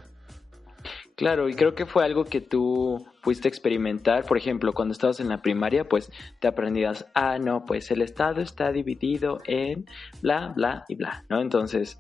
Claro, y creo que fue algo que tú fuiste a experimentar, por ejemplo, cuando estabas en la primaria, pues te aprendías, ah, no, pues el Estado está dividido en bla, bla y bla, ¿no? Entonces,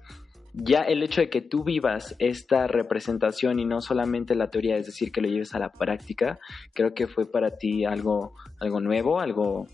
ya el hecho de que tú vivas esta representación y no solamente la teoría, es decir, que lo lleves a la práctica, creo que fue para ti algo, algo nuevo, algo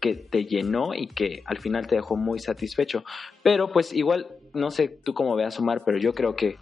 que te llenó y que al final te dejó muy satisfecho. Pero pues igual, no sé tú cómo veas Omar, pero yo creo que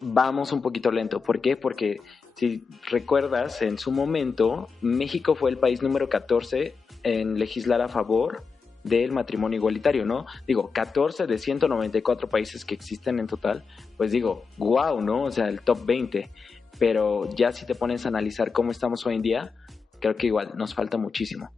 vamos un poquito lento. ¿Por qué? Porque si recuerdas, en su momento, México fue el país número 14 en legislar a favor del matrimonio igualitario, ¿no? Digo, 14 de 194 países que existen en total, pues digo, wow, ¿no? O sea, el top 20. Pero ya si te pones a analizar cómo estamos hoy en día, creo que igual nos falta muchísimo.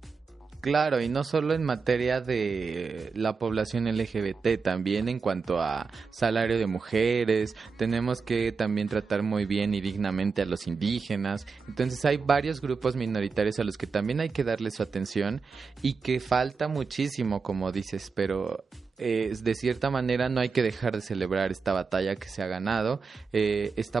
Claro, y no solo en materia de la población LGBT, también en cuanto a salario de mujeres, tenemos que también tratar muy bien y dignamente a los indígenas. Entonces hay varios grupos minoritarios a los que también hay que darle su atención y que falta muchísimo, como dices, pero eh, de cierta manera no hay que dejar de celebrar esta batalla que se ha ganado, eh, esta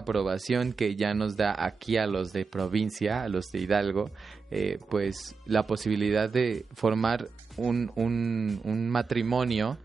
aprobación que ya nos da aquí a los de provincia, a los de Hidalgo, eh, pues la posibilidad de formar un, un, matrimonio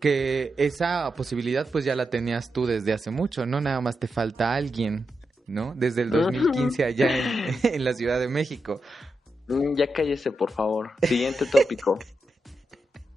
que esa posibilidad pues ya la tenías tú desde hace mucho, ¿no? Nada más te falta alguien, ¿no? Desde el 2015 allá en, la Ciudad de México. Mm, ya cállese, por favor. Siguiente tópico.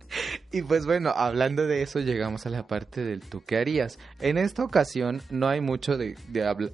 Y pues bueno, hablando de eso llegamos a la parte del tú qué harías. En esta ocasión no hay mucho de,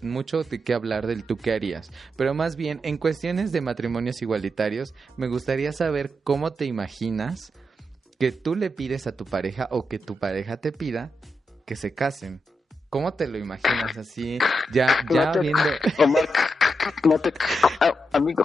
mucho de qué hablar del tú qué harías, pero más bien en cuestiones de matrimonios igualitarios me gustaría saber cómo te imaginas que tú le pides a tu pareja o que tu pareja te pida que se casen. ¿Cómo te lo imaginas así? Ya, ya viendo. no te, amigo.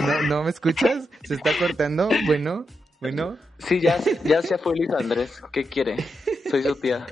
¿No, ¿No me escuchas? ¿Se está cortando? Bueno. Bueno. Sí, ya, ya se fue Luis Andrés. ¿Qué quiere? Soy su tía.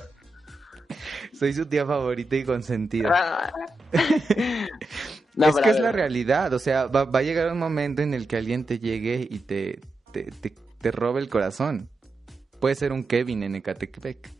Soy su tía favorita y consentida. Ah. es que es la realidad. O sea, va, a llegar un momento en el que alguien te llegue y te, te, te, robe el corazón. Puede ser un Kevin en Ecatepec.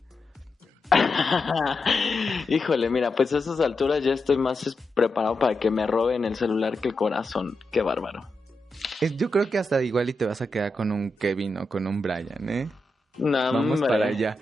Híjole, mira, pues a esas alturas ya estoy más preparado para que me roben el celular que el corazón. Qué bárbaro. Yo creo que hasta igual y te vas a quedar con un Kevin o con un Brian, ¿eh? No, Vamos para allá.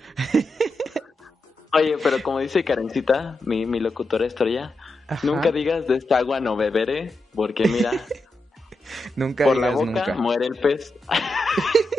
Oye, pero como dice Karencita, mi, mi locutora estrella, nunca digas de esta agua no beberé, porque mira, nunca por la boca muere el pez.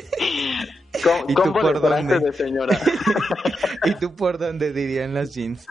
¿Y tú por dónde? De señora. ¿Y tú por dónde dirían las jeans?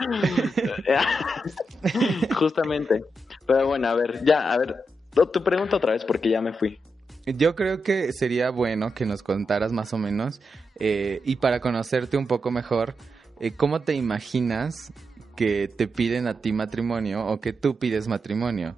Justamente. Pero bueno, a ver, ya, a ver, tu pregunta otra vez porque ya me fui. Yo creo que sería bueno que nos contaras más o menos eh, y para conocerte un poco mejor, eh, ¿cómo te imaginas que te piden a ti matrimonio o que tú pides matrimonio?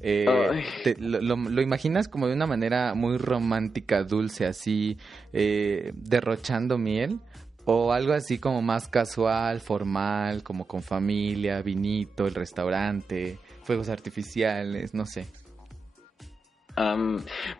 Eh, lo, imaginas como de una manera muy romántica, dulce, así, derrochando miel? ¿O algo así como más casual, formal, como con familia, vinito, el restaurante, fuegos artificiales, no sé?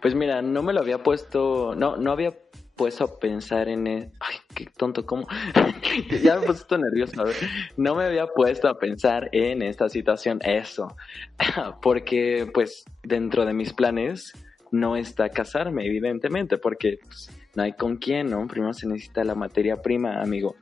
Pues mira, no me lo había puesto, no, no había puesto a pensar en, e, ay, qué tonto, ¿cómo? ya me puse nervioso, a ver. No me había puesto a pensar en esta situación, eso, porque pues dentro de mis planes no está casarme, evidentemente, porque pues, no hay con quién, ¿no? Primero se necesita la materia prima, amigo.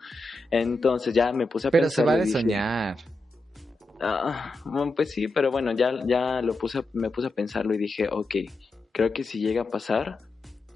Entonces ya me puse a pensar. Pero se va a soñar. Ah, pues sí, pero bueno, ya, ya lo puse, me puse a pensarlo y dije, ok, creo que si llega a pasar,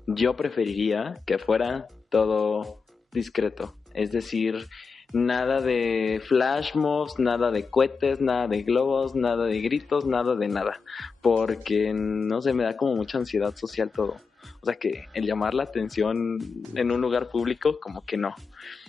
yo preferiría que fuera todo discreto. Es decir, nada de flash mobs, nada de cohetes, nada de globos, nada de gritos, nada de nada. Porque no sé, me da como mucha ansiedad social todo. O sea que el llamar la atención en un lugar público, como que no.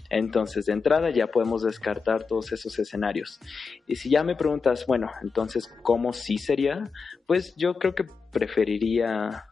Entonces, de entrada ya podemos descartar todos esos escenarios. Y si ya me preguntas, bueno, entonces, ¿cómo sí sería? Pues yo creo que preferiría,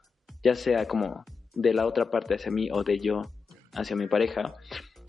ya sea como de la otra parte hacia mí o de yo hacia mi pareja,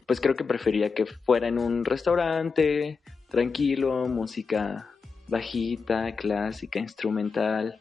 pues creo que preferiría que fuera en un restaurante, tranquilo, música bajita, clásica, instrumental.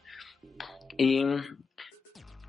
Y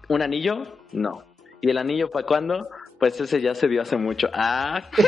¿Un anillo? No. ¿Y el anillo para cuándo? Pues ese ya se dio hace mucho. Ah.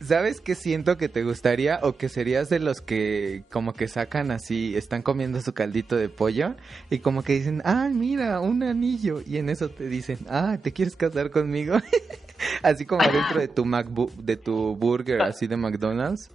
¿Sabes qué siento que te gustaría o que serías de los que como que sacan así, están comiendo su caldito de pollo y como que dicen, ah, mira, un anillo y en eso te dicen, ah, ¿te quieres casar conmigo? así como adentro de tu MacBook, de tu burger así de McDonald's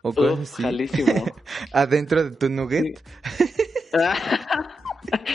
o cosas así. adentro de tu nugget.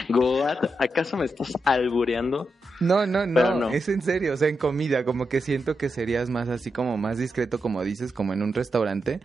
Goat, ¿acaso me estás albureando? No, no, no, es en serio, o sea, en comida, como que siento que serías más así como más discreto, como dices, como en un restaurante,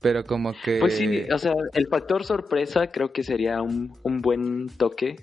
pero como que... Pues sí, o sea, el factor sorpresa creo que sería un, un buen toque,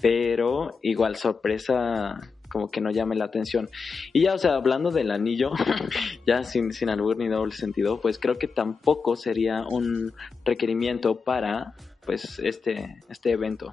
pero igual sorpresa como que no llame la atención. Y ya, o sea, hablando del anillo, ya sin, sin albur ni doble sentido, pues creo que tampoco sería un requerimiento para pues este, este evento.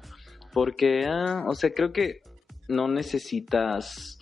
Porque, ah, o sea, creo que no necesitas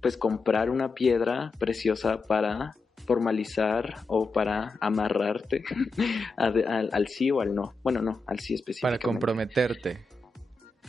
pues comprar una piedra preciosa para formalizar o para amarrarte al, sí o al no. Bueno, no, al sí específicamente. Para comprometerte.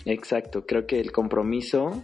Exacto, creo que el compromiso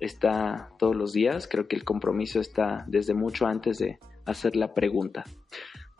está todos los días, creo que el compromiso está desde mucho antes de hacer la pregunta.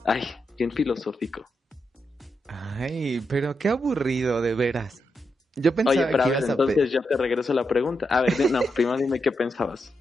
Ay, bien filosófico. Ay, pero qué aburrido, de veras. Yo pensaba Oye, pero a ver, entonces yo te regreso la pregunta. A ver, no, primero dime qué pensabas.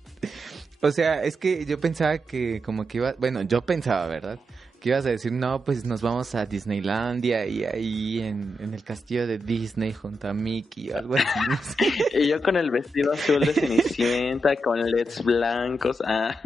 O sea, es que yo pensaba que como que iba, bueno, yo pensaba, ¿verdad? Que ibas a decir, no, pues nos vamos a Disneylandia y ahí en, el castillo de Disney junto a Mickey o algo así. y yo con el vestido azul de Cenicienta, con LEDs blancos, ah,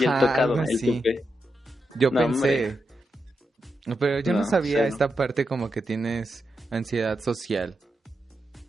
y el tocado, el Yo pensé, pero yo no, sabía esta parte como que tienes ansiedad social.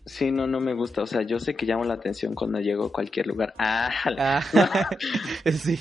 Sí, no, no me gusta. O sea, yo sé que llamo la atención cuando llego a cualquier lugar. Ah, ah sí.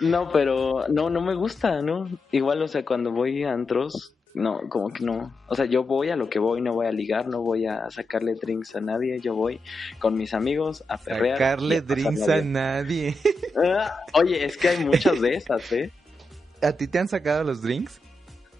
No, pero no, no me gusta, ¿no? Igual, o sea, cuando voy a antros, no, como que no. O sea, yo voy a lo que voy, no voy a ligar, no voy a sacarle drinks a nadie. Yo voy con mis amigos a ferrear. Sacarle drinks a nadie. Ah, oye, es que hay muchas de esas, ¿eh? ¿A ti te han sacado los drinks?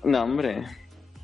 No, hombre.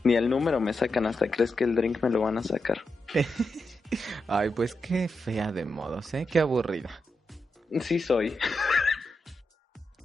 Ni el número me sacan hasta crees que el drink me lo van a sacar. Ay, pues qué fea de modos, ¿eh? Qué aburrida. Sí soy.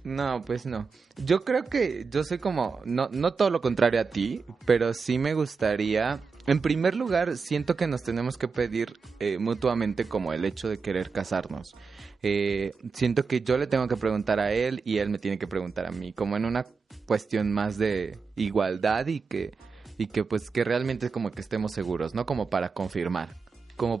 No, pues no. Yo creo que yo soy como, no, no todo lo contrario a ti, pero sí me gustaría, en primer lugar, siento que nos tenemos que pedir eh, mutuamente como el hecho de querer casarnos. Eh, siento que yo le tengo que preguntar a él y él me tiene que preguntar a mí, como en una cuestión más de igualdad y que y que pues que realmente como que estemos seguros, ¿no? Como para confirmar. Como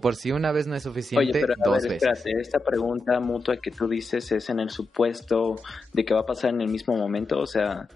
por si una vez no es suficiente, Oye, pero dos ver, veces. esta pregunta mutua que tú dices es en el supuesto de que va a pasar en el mismo momento, o sea,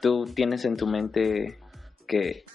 tú tienes en tu mente que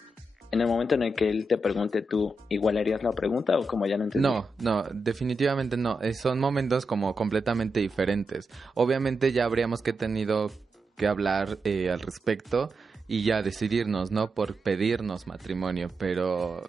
en el momento en el que él te pregunte, ¿tú igual harías la pregunta o como ya no entendí? No, no, definitivamente no. Eh, son momentos como completamente diferentes. Obviamente ya habríamos que tenido que hablar eh, al respecto y ya decidirnos, ¿no? Por pedirnos matrimonio, pero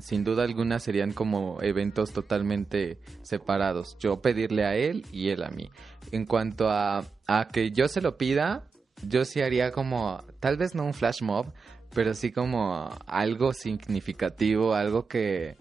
sin duda alguna serían como eventos totalmente separados. Yo pedirle a él y él a mí. En cuanto a, a que yo se lo pida, yo sí haría como, tal vez no un flash mob, pero sí como algo significativo, algo que,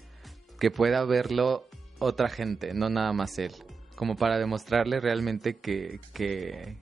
que pueda verlo otra gente, no nada más él. Como para demostrarle realmente que, que,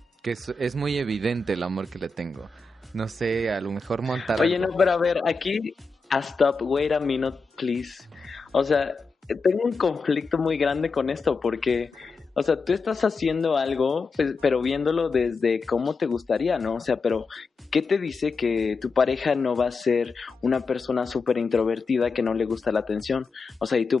que es muy evidente el amor que le tengo no sé, a lo mejor montar. Oye, no, pero a ver, aquí, a stop, wait a minute, please. O sea, tengo un conflicto muy grande con esto porque, o sea, tú estás haciendo algo, pues, pero viéndolo desde cómo te gustaría, ¿no? O sea, pero, ¿qué te dice que tu pareja no va a ser una persona súper introvertida que no le gusta la atención? O sea, y tú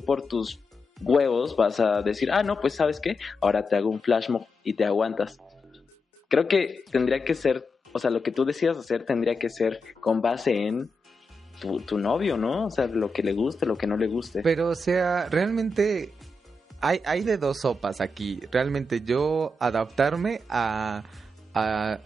por tus huevos vas a decir, ah, no, pues sabes qué, ahora te hago un flash mob y te aguantas. Creo que tendría que ser o sea, lo que tú decidas hacer tendría que ser con base en tu, novio, ¿no? O sea, lo que le guste, lo que no le guste. Pero, o sea, realmente hay, hay de dos sopas aquí. Realmente yo adaptarme a, a,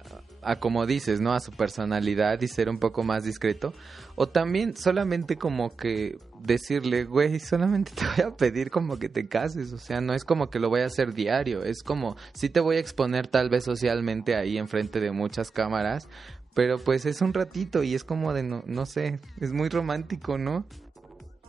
a, como dices, ¿no? A su personalidad y ser un poco más discreto. O también solamente como que decirle, güey, solamente te voy a pedir como que te cases, o sea, no es como que lo voy a hacer diario, es como, sí te voy a exponer tal vez socialmente ahí enfrente de muchas cámaras, pero pues es un ratito y es como de, no, no sé, es muy romántico, ¿no?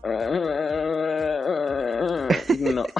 no.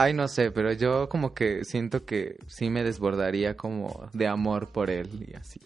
Ay, no sé, pero yo como que siento que sí me desbordaría como de amor por él y así.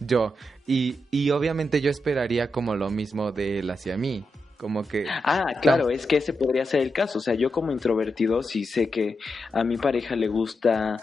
Yo. Y, y obviamente yo esperaría como lo mismo de él hacia mí. Como que... Ah, claro, es que ese podría ser el caso. O sea, yo como introvertido sí sé que a mi pareja le gusta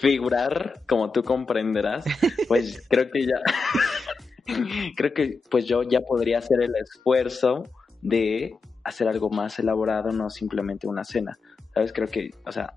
figurar, como tú comprenderás, pues creo que ya... creo que pues yo ya podría hacer el esfuerzo de hacer algo más elaborado, no simplemente una cena. ¿Sabes? Creo que, o sea,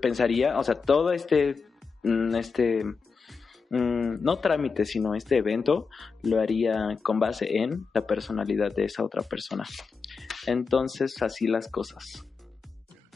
pensaría, o sea, todo este, mm, este, mm, no trámite, sino este evento, lo haría con base en la personalidad de esa otra persona. Entonces, así las cosas.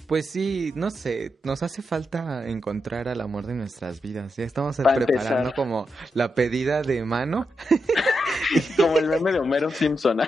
Pues sí, no sé, nos hace falta encontrar al amor de nuestras vidas. Ya estamos preparando como la pedida de mano. como el meme de Homero Simpson.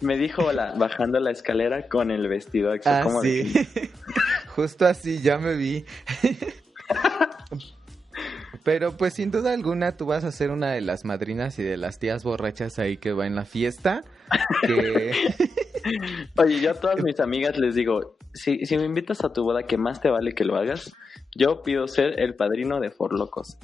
Me dijo la, bajando la escalera con el vestido. Ah, sí. Justo así, ya me vi. Pero pues sin duda alguna tú vas a ser una de las madrinas y de las tías borrachas ahí que va en la fiesta. Oye, yo a todas mis amigas les digo, si, si me invitas a tu boda, que más te vale que lo hagas, yo pido ser el padrino de Forlocos.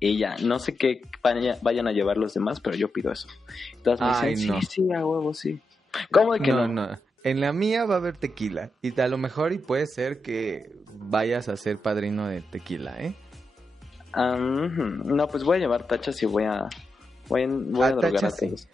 Y ya, no sé qué vayan a llevar los demás, pero yo pido eso. Entonces me dicen, sí, sí, a huevo, sí. ¿Cómo de que no? No, En la mía va a haber tequila. Y a lo mejor y puede ser que vayas a ser padrino de tequila, ¿eh? no, pues voy a llevar tachas y voy a... Voy a, voy a, ah, drogar a todos.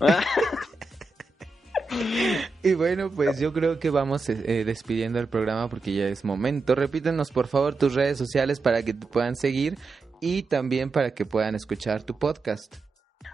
y bueno, pues yo creo que vamos eh, eh, despidiendo el programa porque ya es momento. Repítenos por favor tus redes sociales para que te puedan seguir y también para que puedan escuchar tu podcast.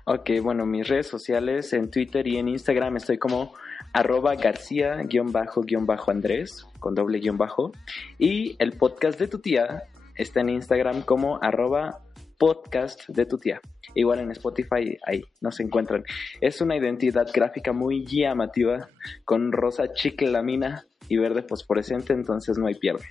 Ok, bueno, mis redes sociales en Twitter y en Instagram estoy como arroba García-Andrés con doble guion bajo y el podcast de tu tía está en Instagram como arroba podcast de tu tía. Igual en Spotify, ahí nos encuentran. Es una identidad gráfica muy llamativa, con rosa chiclamina y verde fosforescente, entonces no hay pierde.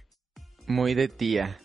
Muy de tía.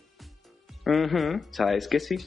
¿Sabes que sí?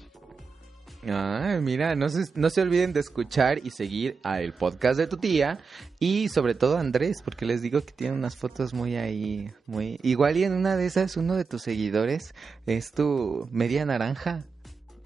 Ay, mira, no se, no se olviden de escuchar y seguir al podcast de tu tía y sobre todo Andrés, porque les digo que tiene unas fotos muy ahí, muy... Igual y en una de esas uno de tus seguidores es tu media naranja.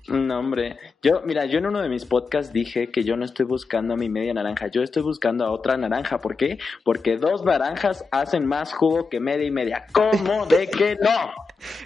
No, hombre. Yo, mira, yo en uno de mis podcasts dije que yo no estoy buscando a mi media naranja, yo estoy buscando a otra naranja. ¿Por qué? Porque dos naranjas hacen más jugo que media y media. ¿Cómo de que no?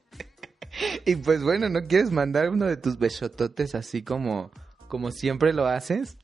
y pues bueno, ¿no quieres mandar uno de tus besototes así como, como siempre lo haces?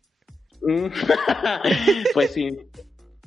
pues sí.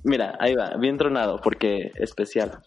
Mira, ahí va, bien tronado, porque especial.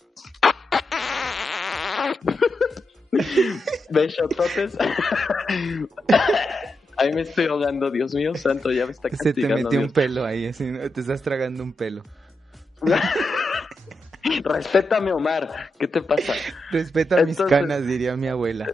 Besototes. Ahí me estoy ahogando, Dios mío santo, ya me está castigando. Se te metió un pelo ahí, así, te estás tragando un pelo. Respétame, Omar, ¿qué te pasa? Respeta mis canas, diría mi abuela.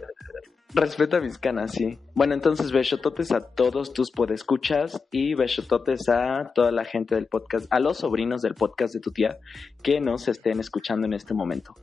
Respeta mis canas, sí. Bueno, entonces besototes a todos tus podescuchas y besototes a toda la gente del podcast, a los sobrinos del podcast de tu tía que nos estén escuchando en este momento.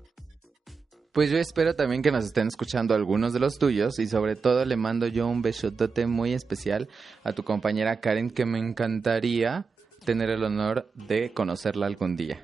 Pues yo espero también que nos estén escuchando algunos de los tuyos y sobre todo le mando yo un besotote muy especial a tu compañera Karen que me encantaría tener el honor de conocerla algún día.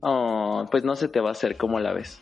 Oh, pues no se te va a hacer como la ves.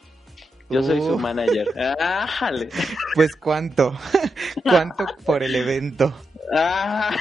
Yo soy su uh. manager. ¡Ájale! Pues cuánto, cuánto por el evento. ¡Ah!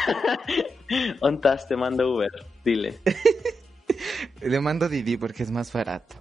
Ontas, te mando Uber, dile. Le mando Didi porque es más barato.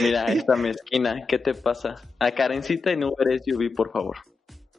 Mira, esta mezquina, ¿qué te pasa? A Karencita en Uber SUV, por favor.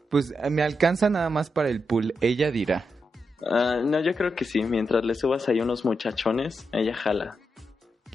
Pues me alcanza nada más para el pool, ella dirá. Ah, no, yo creo que sí, mientras le subas ahí unos muchachones, ella jala.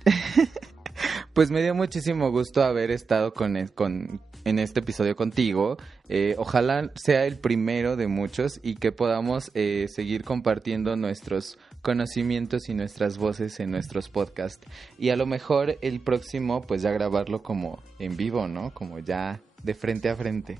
pues me dio muchísimo gusto haber estado con, e, con en este episodio contigo. Eh, ojalá sea el primero de muchos y que podamos eh, seguir compartiendo nuestros conocimientos y nuestras voces en nuestros podcasts. Y a lo mejor el próximo, pues ya grabarlo como en vivo, ¿no? Como ya de frente a frente.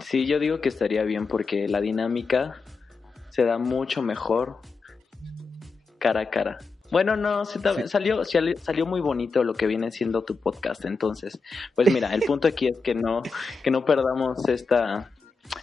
Sí, yo digo que estaría bien porque la dinámica se da mucho mejor cara a cara. Bueno, no, salió, salió muy bonito lo que viene siendo tu podcast. Entonces, pues mira, el punto aquí es que no, que no perdamos esta,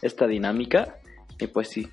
esta dinámica. Y pues sí,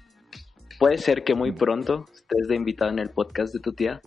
puede ser que muy pronto estés de invitado en el podcast de tu tía.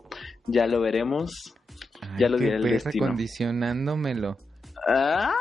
Ya lo veremos. ya lo diré el destino. condicionándomelo. Ah,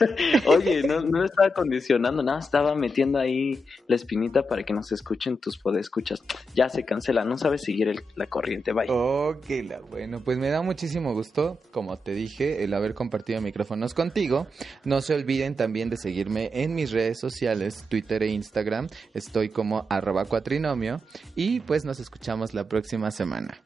oye, no, estaba condicionando nada, estaba metiendo ahí la espinita para que nos escuchen tus podescuchas. Ya se cancela, no sabes seguir la corriente, bye. Ok, la, bueno, pues me da muchísimo gusto, como te dije, el haber compartido micrófonos contigo. No se olviden también de seguirme en mis redes sociales, Twitter e Instagram. Estoy como arroba cuatrinomio y pues nos escuchamos la próxima semana.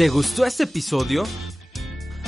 ¿Te gustó este episodio?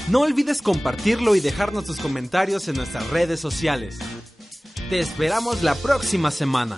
No olvides compartirlo y dejarnos tus comentarios en nuestras redes sociales. Te esperamos la próxima semana.